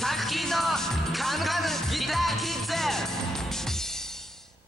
タッキーのカムカムギターキッズ。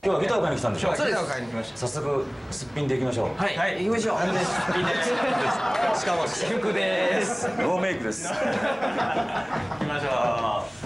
今日はギターを買いに来たんでしょそう。です買い。に来まし早速すっぴんでいきましょう。はい、はい、行きましょう。あれですい。いですしかも私服です。ノーメイクです。行きましょう。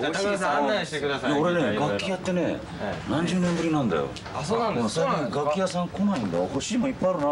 高田さん案内してください。俺ね楽器やってね何十年ぶりなんだよ。あそうなんです。最近楽器屋さん来ないんだ。欲しいもんいっぱいあるな。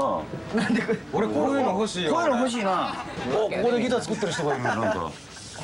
俺こういうの欲しいよ。こういうの欲しいな。おここでギター作ってる人がいるなんか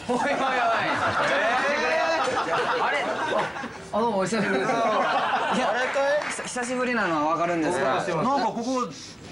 おいおいおい。あれあどうもお久しぶりですいや久久しぶりなのはわかるんですが。なんかここ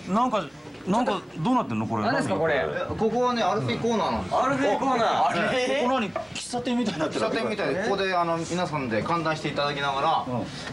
なんかなんかどうなってんのこれ？何ですかこれここはねアルフィーコーナーなんですアルフィーコーナー。ここ何喫茶店みたいになってる喫茶店みたいでここであの皆さんで歓談していただきながら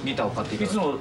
ギターを買っていただく。いつも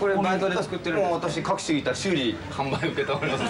これバイトで作ってるんもう私各種ギター修理販売受けたまります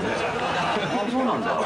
なんだ。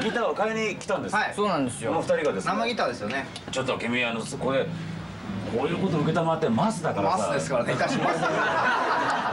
ギターを買いに来たんですはい。そうなんですこのよ二人がですね生ギターですよね。ちょっと君あのこれこういうこと受けたまってマスだからさ。マスですからね。いたします。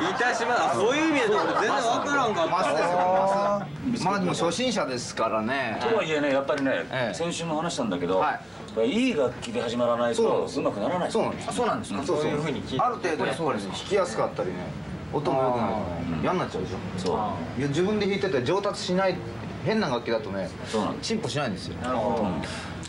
いたします。あそういう意味で全然わからんかった。マスですよ。マスまあでも初心者ですからね。とはいえねやっぱりね、ええ。先週も話したんだけど、はい。やっぱりいい楽器で始まらないとう。まくならない。そうなんです。そうなんです。かそういうふうに聞いて。ある程度やっぱりね。弾きやすかったりね音も良くないとね嫌になっちゃうでしょ。そう。いや自分で弾いてて上達しない。変な楽器だとねそうなんです。進歩しないんですよ。なるほど。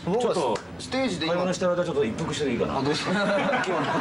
僕はちょっとステージで今会話のしてる間ちょっと一服していいかな。今日なん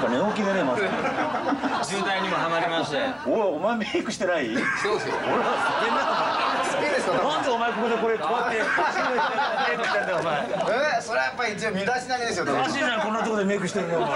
か寝起きでねまず。渋滞にもハマりまして。おいお前メイクしてない？そうですよ。俺はステーですか？なんでお前ここでこれこうやってメイクしてんだよお前。えそれはやっぱり一応身だしなみですよおかしいじゃんこんなとこでメイクしてるのお前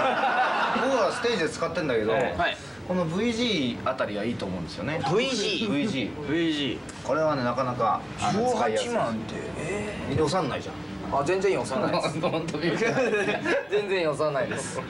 僕はステージで使ってんだけど、はい。この VG あたりがいいと思うんですよね。VG VG VG これはねなかなか使いやすい。18万って。え予算ないじゃん。ー、あ全然予算ないです。全然予算ないです。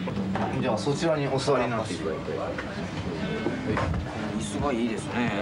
じゃあそちらにお座りになっていただいて。椅子がいいですね。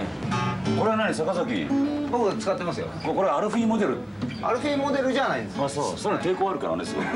これは何坂崎？僕使ってますよ。これアルフィーモデル。アルフィーモデルじゃないんですあそう。それ抵抗あるからねすごい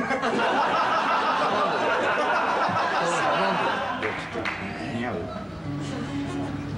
似合う？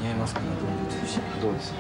似合いますかねどうですこ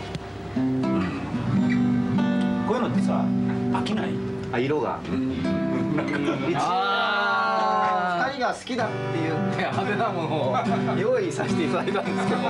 ういうのってさ飽きない？あ色が。あ二人が好きだって言って派手なものを 用意させていただいたんですけど。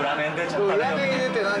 裏面でちょっと裏面入れてなんか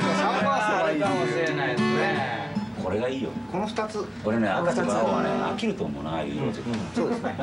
れがいいよ。この二つ。俺ね赤とか青はね飽きると思うなああいう色でそうですね。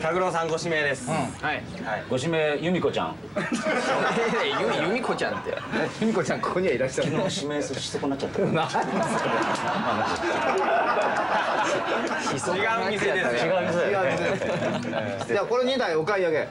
拓郎さんご指名です。はい。ご指名由美子ちゃん。ゆ由美子ちゃんって。由美子ちゃんここにはいらっしゃる。昨日指名し損なっちゃったよ。違う店です違う店。だよねじゃあこれ2台お買い上げ。はい。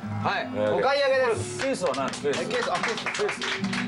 お買い上げです。ケースは何？ケース。ケース。あケース。ケー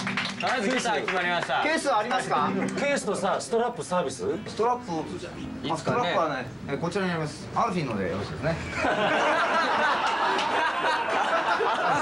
スとりあえずギター決まりました。ケースありますか？ケースとさストラップサービス？ストラップいつかね？ストラップはねえこちらにあります。アルフィーのでよろしいですね。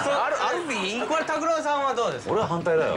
アルアルフィー？これ拓郎さんはどうですか？俺は反対だよ。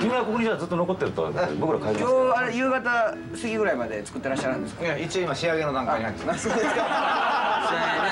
君はここにじゃあずっと残ってると。僕ら帰ります今日あれ夕方過ぎぐらいまで作ってらっしゃるんですか？いや一応今仕上げの段階に入ってですか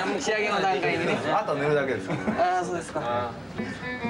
もう仕上げの段階にね。あとは塗るだけですああそうですか。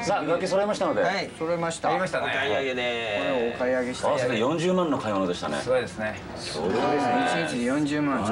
さあ楽器揃いましたので。はい揃えました。やりましたお買いね上げこれでをお買い上げして。合わせて40万の買い物でしたね。すごいですね。1日で40万。大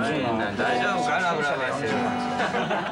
丈夫かなブラブラしてる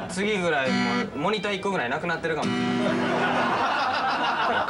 次ぐらいモニター1個ぐらいなくなってるかも。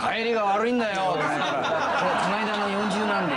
帰りが悪いんだよ。この間の40万で。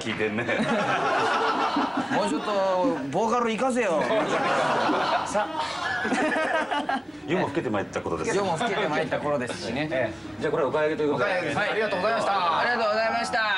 聞いてんねもうちょっとボーカル行かせよ。さあ。夜も更けてまいったことです。夜も更けてまいった頃ですしね。じゃあこれお買い上げということで。お買い上げです。ありがとうございました。ありがとうございました